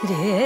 Yeah.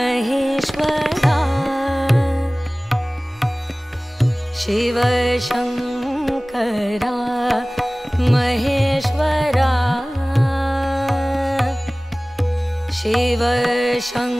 महेश्वरा शिवशङ्करा महेश्वरा। शिवशङ्करा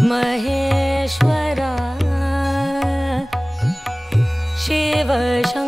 महेश्वरा। शिवशङ्करा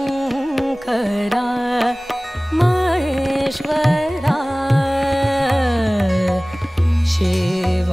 महेश्वरा। शिव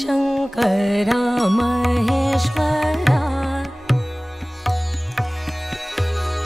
शङ्करा महेश्वरा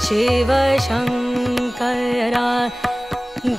शिवशङ्करा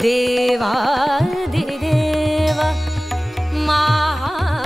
देवादिदेव महादेवा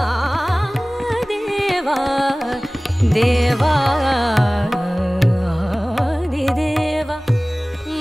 देवा दिदेव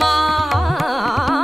महादेव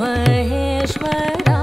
महेश्वरा।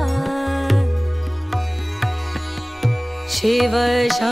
शिवशङ्करा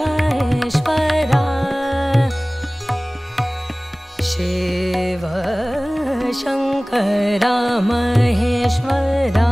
महेश्वरा शङ्करा महेश्वरा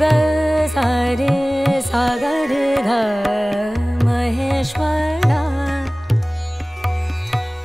ग सारे सागर ध महेश्वरा।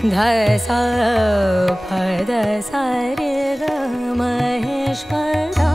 ध स पद सारे ग महेश्वरा।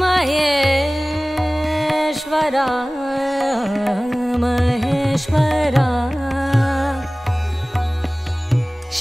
महेश्वरा महेश्वरा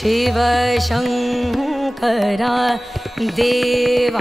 शिवशङ्करा देवादिदेव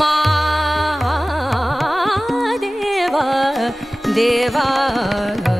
महादेवा देवा। दिदेव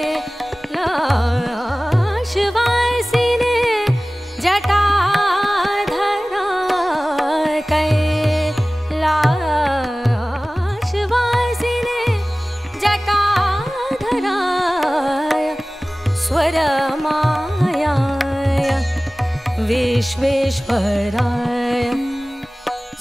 विश्वेश्वराय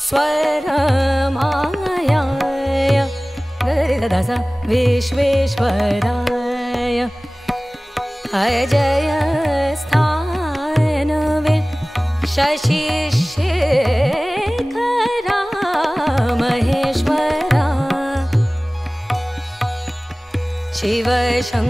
स्वरमायाय गरिदधस विश्वेश्वराय। अजय स्थानवे शशिशेखरा महेश्वरा। शिवशङ्करा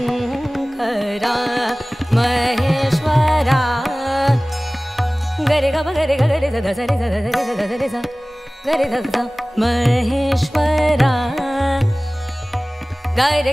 महेश्वरा महेश्वरा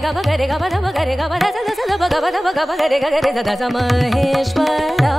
ग गरे ग ध ग गरे ग ध ध ध ध ग ग ध ग ग गरे ग गरे ध ध महेश्वरा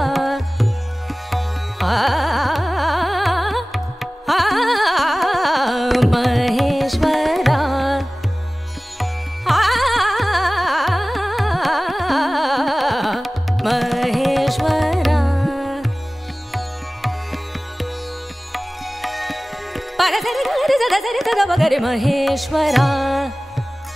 महेश्वरा।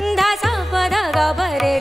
दसा पदा गा परे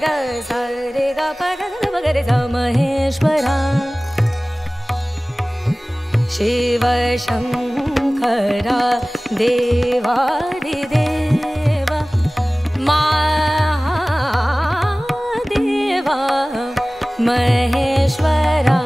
दे महेश्वरा। शिव शंखरा देवारि देवा महेश्वरा।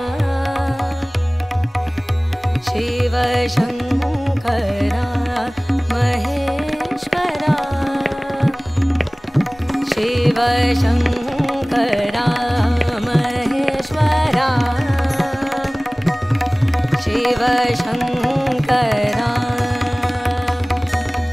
शिव शंखरा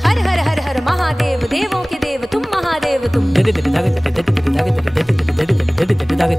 हर हर हर हर महादेव देवों के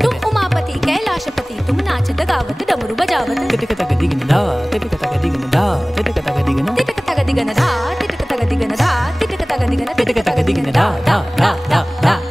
तुम उमापति कैलाशपति तुम नाचत गावत डमरू बजावत तिटक तग दिगन धा तिटक तग दिगन धा तिटक तग दिगन धा तिटक तग दिगन तिटक तग दिगन धा धा धा धा धा धा धा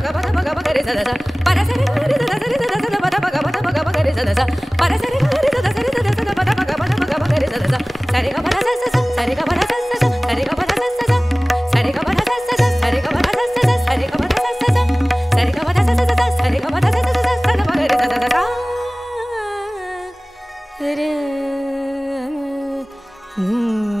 Mm.